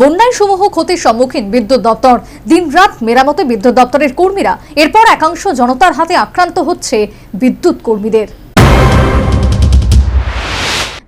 বন্যায় সমূহ ক্ষতির সম্মুখীন বিদ্যুৎ দপ্তর। দিনরাত মেরামতে বিদ্যুৎ দপ্তরের কর্মীরা। এরপর একাংশ জনতার হাতে আক্রান্ত হচ্ছে বিদ্যুৎ কর্মীদের।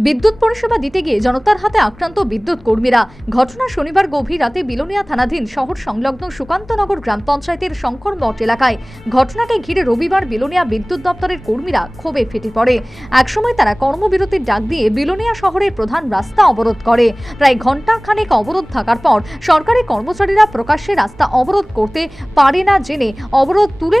বিদ্যুৎ পরিষেবা দিতে গিয়ে জনতার হাতে আক্রান্ত বিদ্যুৎ কর্মীরা। ঘটনা শনিবার গভীর রাতে বিলোনিয়া থানাধীন শহর সংলগ্ন সুকান্তনগর গ্রাম পঞ্চায়েতের শঙ্কর মঠ এলাকায় ঘটনাকে ঘিরে রবিবার বিলোনিয়া বিদ্যুৎ দপ্তরের কর্মীরা ক্ষোভে ফেটে পড়ে। একসময় তারা কর্মবিরতির ডাক দিয়ে বিলোনিয়া শহরের প্রধান রাস্তা অবরোধ করে। প্রায় ঘণ্টা খানেক অবরোধ থাকার পর সরকারি কর্মচারীরা প্রকাশ্যে রাস্তা অবরোধ করতে পারে না জেনে অবরোধ তুলে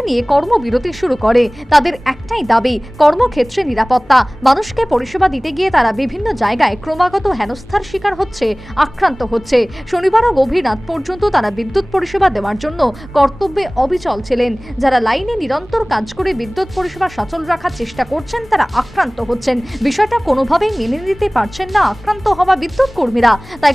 নিয়ে কর্মবিরতি শুরু করে। তাদের একটাই দাবি, কর্মক্ষেত্রে নিরাপত্তা। মানুষকে পরিষেবা দিতে গিয়ে তারা বিভিন্ন জায়গায় ক্রমাগত হেনস্থার শিকার হচ্ছে আক্রান্ত হচ্ছে। শনিবারও গভীর রাত পর্যন্ত তারা বিদ্যুৎ পরিষেবা দেওয়ার জন্য কর্তব্যে অবিচল ছিলেন। যারা লাইনে নিরন্তর কাজ করে বিদ্যুৎ পরিষেবা সচল রাখার চেষ্টা করছেন তারা আক্রান্ত হচ্ছেন। বিষয়টা কোনোভাবেই মেনে নিতে পারছেন না আক্রান্ত হওয়া বিদ্যুৎ কর্মীরা। তাই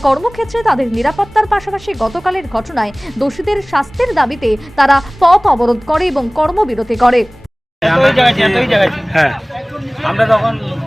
কর্মক্ষেত্রে তাদের নিরাপত্তার পাশাপাশি গতকালের ঘটনায় দোষীদের শাস্তির দাবিতে তারা পথ অবরোধ করে এবং কর্মবিরতি করে। জায়গায় হ্যাঁ। আমরা তখন আমরা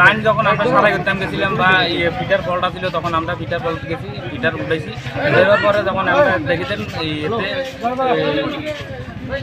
লাইন যখন আমরা সারাই করতাম গেছিলাম বা ইয়ে পিটার ফলটা ছিল তখন আমরা পিটার ফল গেছি পিটার উঠেছি। দেওয়ার পরে যখন আমরা ইয়েতে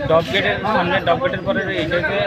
ডব গেটের সামনে ডব গেটের পরে এইটাকে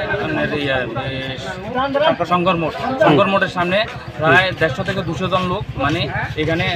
আপনার শঙ্কর মোড় শঙ্কর মোড়ের সামনে প্রায় দেড়শো থেকে দুশো জন লোক মানে এখানে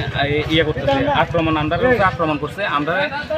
ইয়ে করতেছে আক্রমণ আমরা আক্রমণ করছে। আমরা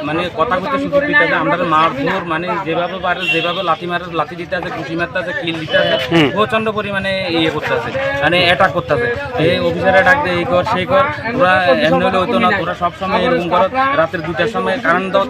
মানে কথা করতে সুযোগ দিতে আছে আমরা মার ধর মানে যেভাবে পারে যেভাবে লাথি মারে লাথি দিতে আছে কুচি মারতে আছে কিল দিতে আছে প্রচণ্ড পরিমাণে ইয়ে করতে আছে মানে অ্যাটাক করতে আছে। এই অফিসারে ডাক দে এই কর সেই কর ওরা এমনি হলে হইতো না তোরা সবসময় এরকম কর রাতের দুইটার সময় কারেন্ট দাও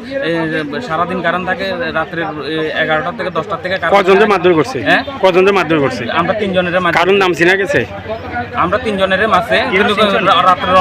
সারাদিন কারেন্ট থাকে রাত্রের এগারোটা থেকে দশটার থেকে থাকে। মারধর করছে? হ্যাঁ? কজনদের মারধর করছে? আমরা তিনজনের মাঝে কারণ নাম চিনা গেছে? আমরা তিনজনের মাঝে কিন্তু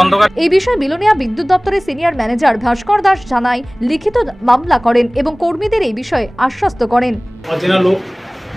অন্ধকার এই বিষয়ে বিলোনিয়া বিদ্যুৎ দপ্তরের সিনিয়র ম্যানেজার ভাস্কর দাস জানায় লিখিত মামলা করেন এবং কর্মীদের এই বিষয়ে আশ্বস্ত করেন। অচেনা লোক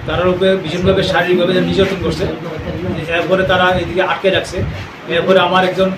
তার উপরে ভীষণভাবে শারীরিকভাবে নির্যাতন করছে। এরপরে তারা এদিকে আটকে রাখছে। এরপরে আমার একজন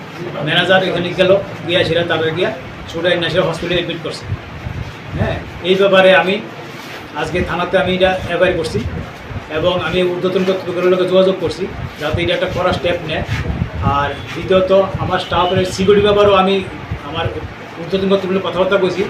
ম্যানেজার এখানে গেল গিয়া সেটা তাদের গিয়া ছোটো ন্যাশনাল হসপিটালে এডমিট করছে। হ্যাঁ এই ব্যাপারে আমি আজকে থানাতে আমি এটা করছি। এবং আমি ঊর্ধ্বতন কর্তৃপক্ষের লোকে যোগাযোগ করছি যাতে এটা একটা করা স্টেপ নেয়। আর দ্বিতীয়ত, আমার স্টাফের সিকিউরিটি ব্যাপারও আমি আমার ঊর্ধ্বতন কর্তৃপক্ষের কথাবার্তা বলছি।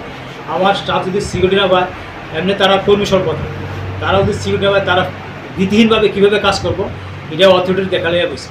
আমার স্টাফ যদি সিকিউরিটি না পায়, এমনি তারা কর্মী স্বল্পতা তারা যদি সিকিউরিটি না পায়, তারা ভীতিহীনভাবে কীভাবে কাজ করব, এটা অথরিটি দেখালে বসে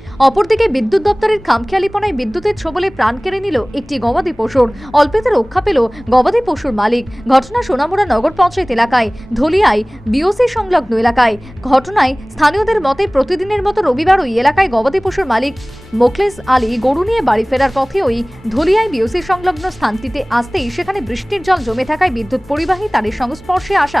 অপরদিকে বিদ্যুৎ দপ্তরের খামখেয়ালিপনায় বিদ্যুতের ছবলে প্রাণ কেড়ে নিল একটি গবাদি পশুর। অল্পেতে রক্ষা পেল গবাদি পশুর মালিক। ঘটনা সোনামুড়া নগর পঞ্চায়েত এলাকায়, ধলিয়ায়, বিওসি সংলগ্ন এলাকায়। ঘটনায় স্থানীয়দের মতে প্রতিদিনের মতো রবিবার ওই এলাকায় গবাদি পশুর মালিক মোখলেস আলী গরু নিয়ে বাড়ি ফেরার পথে ওই ধলিয়ায় বিওসি সংলগ্ন স্থানটিতে আসতেই সেখানে বৃষ্টির জল জমে থাকায় বিদ্যুৎ পরিবাহী তারের সংস্পর্শে আসা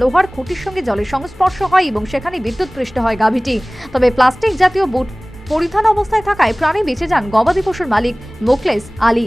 লোহার খুঁটির সঙ্গে জলের সংস্পর্শ হয় এবং সেখানে বিদ্যুৎ পৃষ্ঠ হয় গাভীটি। তবে প্লাস্টিক জাতীয় বুট পরিধান অবস্থায় থাকায় প্রাণে বেঁচে যান গবাদি পশুর মালিক মোখলেস আলী।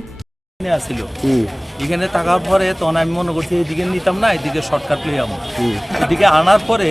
এখানে আসছিল এখানে থাকার পরে তখন আমি মনে করছি এদিকে নিতাম না এদিকে শর্টকাট লই আমি এদিকে আনার পরে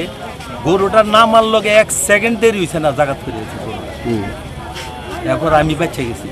গরুটার নাম আর লগে এক সেকেন্ড দেরি হয়েছে না জাগাত করে গেছে এরপর আমি বাচ্চা গেছি।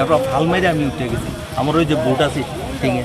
এরপর ফাল মেরে আমি উঠে গেছি। আমার ওই যে বোট আছে ঠেঙে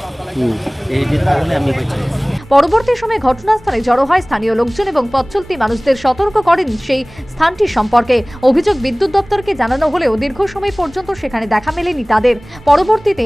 এই যে আমি বাচ্চা গেছি। পরবর্তী সময়ে ঘটনাস্থলে জড়ো হয় স্থানীয় লোকজন এবং পথচলতি মানুষদের সতর্ক করেন সেই স্থানটি সম্পর্কে। অভিযোগ বিদ্যুৎ দপ্তরকে জানানো হলেও দীর্ঘ সময় পর্যন্ত সেখানে দেখা মেলেনি তাদের। পরবর্তীতে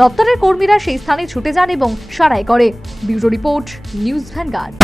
দপ্তরের কর্মীরা সেই স্থানে ছুটে যান এবং সারাই করে। Bureau report, news Vanguard.